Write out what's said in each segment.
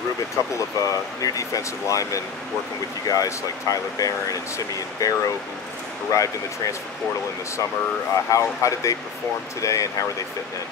Rueben, a couple of uh, new defensive linemen working with you guys like Tyler Baron and Simeon Barrow, who arrived in the transfer portal in the summer. Uh, how, how did they perform today and how are they fitting in?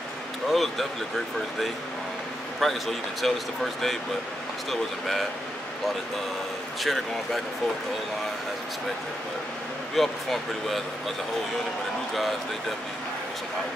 Oh, it was definitely a great first day. Um, practice, so you can tell it's the first day, but it still wasn't bad. A lot of uh, cheer going back and forth the whole line as expected, but we all performed pretty well as a, as a whole unit. But the new guys, they definitely were some out.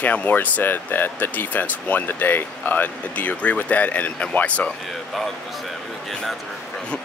Cam Ward said that the defense won the day. Uh, do you agree with that, and, and why so? Yeah, thousand percent. We were getting after it from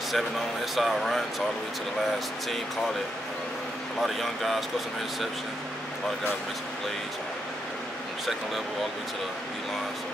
seven on inside runs all the way to the last. team called it. Uh, a lot of young guys scored some interceptions. A lot of guys made some plays from second level all the way to the B line. So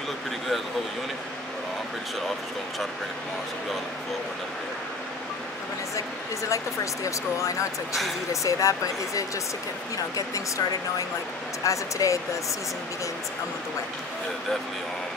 we look pretty good as a whole unit. But uh, I'm pretty sure the offense is going to try to bring it along. So we all look forward to another day. Is it like the first day of school? I know it's like cheesy to say that, but is it just to get you know get things started, knowing like as of today the season begins a month away? Yeah, definitely. Um,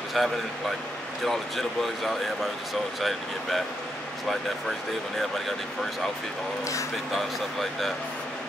just having like get all the jitterbugs out. Everybody was just so excited to get back. It's like that first day when everybody got their first outfit all picked out and stuff like that.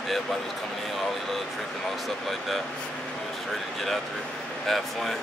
Everybody was coming in, all these little trips and all stuff like that. We were just ready to get after it, have fun.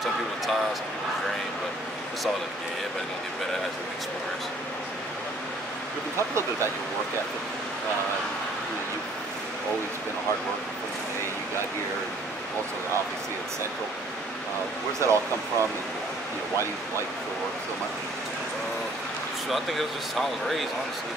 Some people tired, some people drained, but it's all in the game. Everybody's gonna get better as the progress. We can talk a little bit about your work ethic. Um, you know, you've always been a hard worker from the day you got here, and also obviously at Central. Uh, where's that all come from, and you know, why do you like the work so much? Uh, sure, I think it was just how I honestly.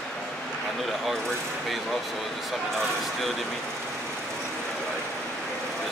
I knew that hard work pays off, so it's just something that was instilled in me. Like,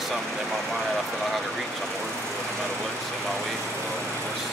it's something in my mind I feel like I can reach. I'm gonna for no matter what's in my way or what's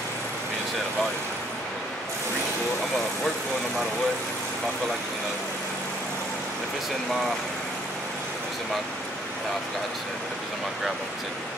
being said about it for. I'm gonna work for it no matter what. If I feel like it's enough. If it's in my, if it's in my, I forgot how to say it, but if it's in my grab, I'm gonna it.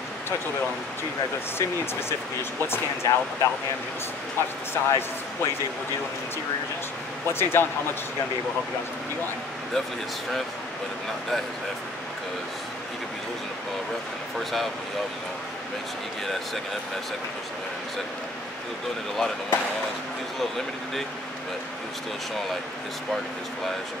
Touch a little bit on Junior, but Simeon specifically, just what stands out about him? It was obviously the size, what he's able to do on the interior, just what stands out and how much is he going to be able to help you guys with the line? Definitely his strength, but if not that, his effort, because he could be losing the uh, rep in the first half, but he always gonna make sure he get that second effort, that second push to in the second he was doing it a lot in the one-on-ones. He was a little limited today, but he was still showing like his spark and his flash and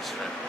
his strength.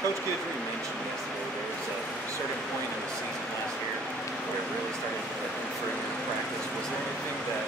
Coach Guidry mentioned yesterday there was a certain point in the season last year where it really started to improve in practice. Was there anything that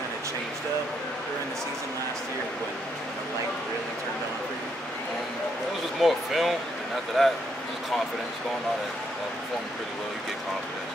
kind of changed up during the season last year when the light really turned on for you? Um, it was just more film, and after that, just confidence going out and uh, performing pretty well. You get confidence.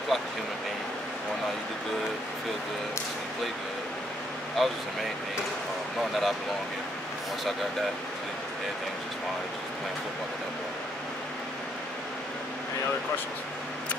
It's like a human being going out, you do good, you feel good, you play good. That was just the main thing, um, knowing that I belong here. Once I got that, everything was just fine, just playing football at that point. Any other questions?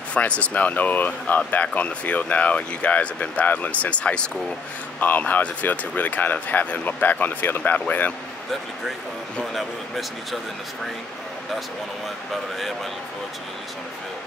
Francis Mauigoa uh, back on the field now. You guys have been battling since high school. Um, how does it feel to really kind of have him back on the field and battle with him? Definitely great. Um, knowing that we was missing each other in the spring, um, that's a one-on-one battle that everybody look forward to, at least on the field.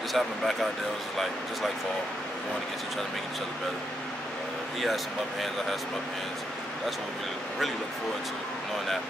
And just having him back out there was like just like fall, going against each other, making each other better. Uh, he has some up hands, I have some up hands. That's what we really, really look forward to, knowing that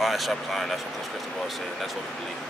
iron sharpens iron. That's what Coach Cristobal said, and that's what we believe.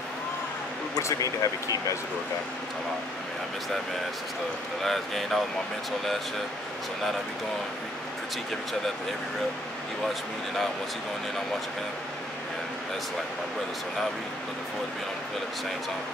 What does it mean to have a Akeem Mesidor back? A lot. I mean, I miss that man since the, the last game. That was my mentor last year. So now that we going, we critique each other after every rep. He watched me, then I, once he going in, I'm watching him. And that's like my brother. So now we looking forward to being on the field at the same time.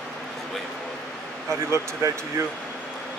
Just waiting for it. How do you look today to you?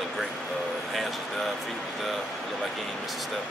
Look great. Uh, hands was there, feet was there. Looked like he ain't missed a step.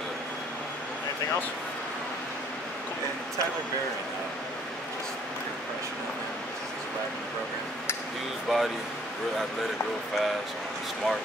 Good. Anything else? And Tyler Baron, uh, just your impression of him since he's arrived in the program? Huge body, real athletic, real fast, smart.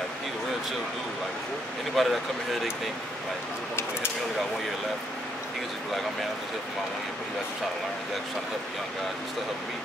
Like he's a real chill dude. Like anybody that come in here, they think like we only got one year left. He could just be like, oh man, I'm just here for my one year, but he's actually trying to learn. He's actually trying to help the young guys. He's still helping me.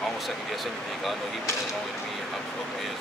I don't second guess anything. I know he's been longer than me, and I'm just open ears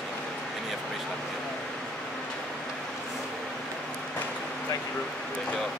any information I can get. Thank you. Thank y'all.